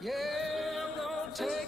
Yeah, I'm gonna take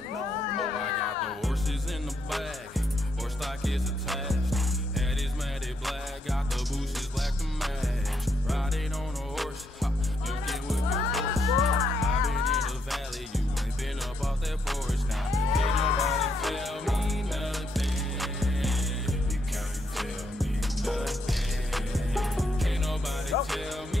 Tell me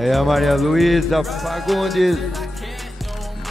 É a Maria Luísa Fagundes.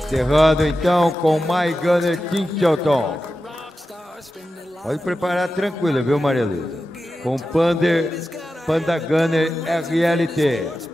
Encerrando então com My Gunner Kinchelton. Pode preparar tranquila, viu, Maria Luísa? Com Pander, Panda Gunner RLT.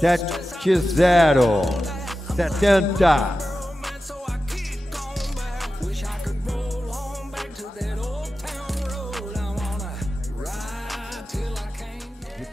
Sete zero setenta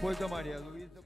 depois da Maria Luísa.